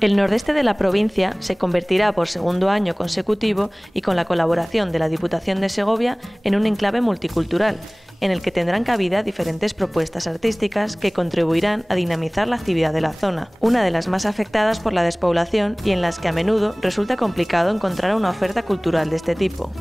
El nordeste de la provincia se convertirá por segundo año consecutivo y con la colaboración de la Diputación de Segovia en un enclave multicultural, en el que tendrán cabida diferentes propuestas artísticas que contribuirán a dinamizar la actividad de la zona, una de las más afectadas por la despoblación y en las que a menudo resulta complicado encontrar una oferta cultural de este tipo.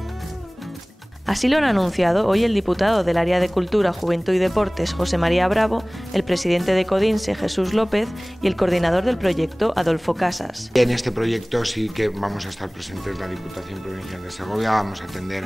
Así lo han anunciado hoy el diputado del área de Cultura, Juventud y Deportes, José María Bravo, el presidente de Codinse, Jesús López, y el coordinador del proyecto, Adolfo Casas. En este proyecto sí que vamos a estar presentes la Diputación Provincial de Segovia, vamos a atender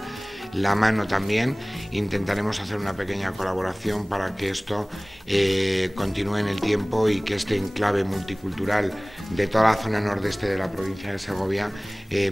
la mano también. Intentaremos hacer una pequeña colaboración para que esto eh, continúe en el tiempo y que este enclave multicultural de toda la zona nordeste de la provincia de Segovia eh,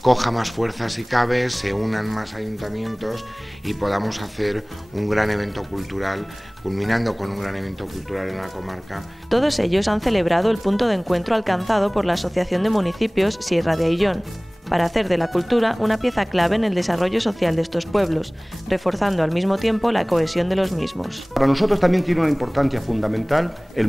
coja más fuerzas si cabe, se unan más ayuntamientos y podamos hacer un gran evento cultural, culminando con un gran evento cultural en la comarca. Todos ellos han celebrado el punto de encuentro alcanzado por la Asociación de Municipios Sierra de Aillón para hacer de la cultura una pieza clave en el desarrollo social de estos pueblos, reforzando al mismo tiempo la cohesión de los mismos. Para nosotros también tiene una importancia fundamental el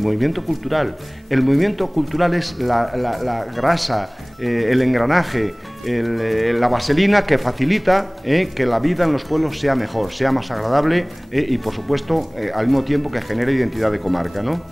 movimiento cultural. El movimiento cultural es la, grasa, eh, el engranaje, eh, la vaselina que facilita eh, que la vida en los pueblos sea mejor, sea más agradable y por supuesto al mismo tiempo que genere identidad de comarca. ¿no?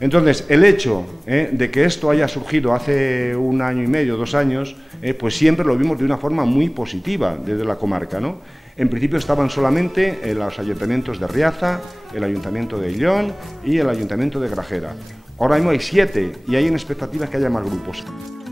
Entonces, el hecho eh, de que esto haya surgido hace un año y medio, dos años, eh, pues siempre lo vimos de una forma muy positiva desde la comarca. ¿no? En principio estaban solamente eh, los ayuntamientos de Riaza, el ayuntamiento de Illón y el ayuntamiento de Grajera. Ahora mismo hay siete y hay en expectativas que haya más grupos.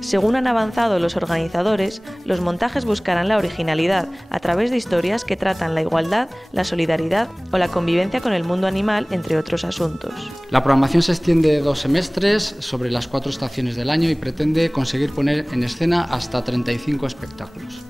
Según han avanzado los organizadores, los montajes buscarán la originalidad a través de historias que tratan la igualdad, la solidaridad o la convivencia con el mundo animal, entre otros asuntos. La programación se extiende dos semestres sobre las cuatro estaciones del año y pretende conseguir poner en escena hasta 35 espectáculos.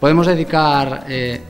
Podemos dedicar eh,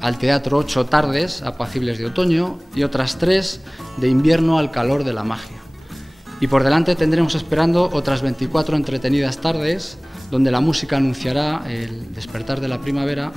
al teatro ocho tardes apacibles de otoño y otras tres de invierno al calor de la magia. Y por delante tendremos esperando otras 24 entretenidas tardes, donde la música anunciará el despertar de la primavera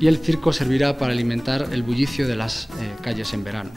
y el circo servirá para alimentar el bullicio de las eh, calles en verano.